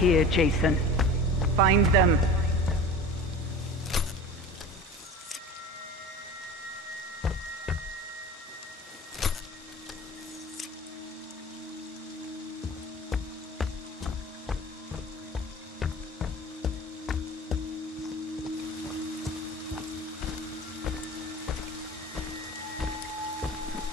here, Jason. Find them.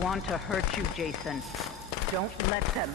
Want to hurt you, Jason. Don't let them.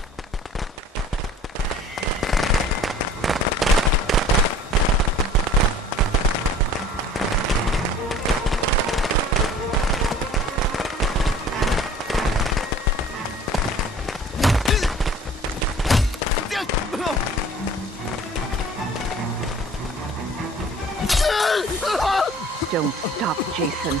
Don't stop, Jason.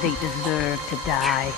They deserve to die.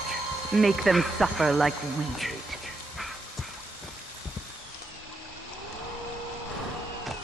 Make them suffer like we did.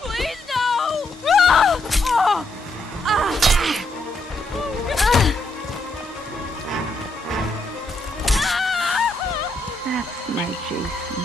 Please no! Ah! Oh! Ah! Ah! That's my Jason.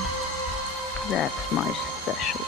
That's my special,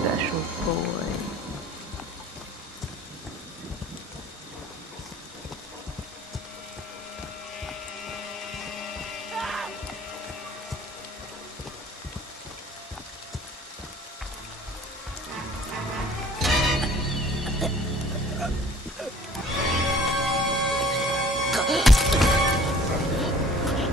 special boy.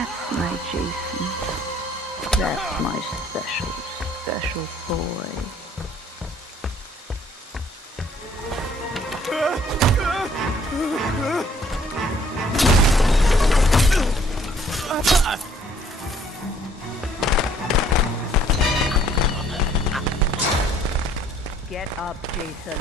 That's my Jason. That's my special, special boy. Get up, Jason.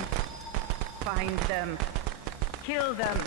Find them. Kill them.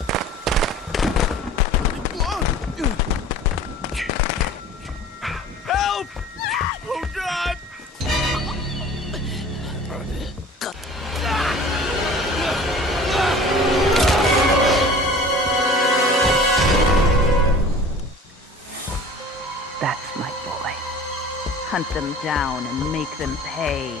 Them down and make them pay.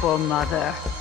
For mother.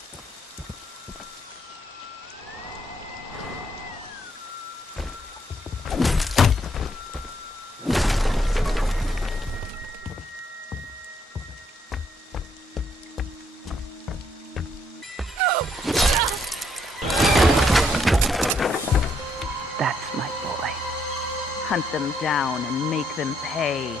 Hunt them down and make them pay. It's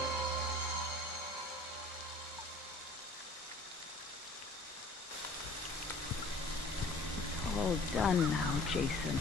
all done now, Jason.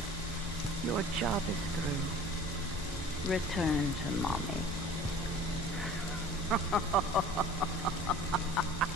Your job is through. Return to mommy.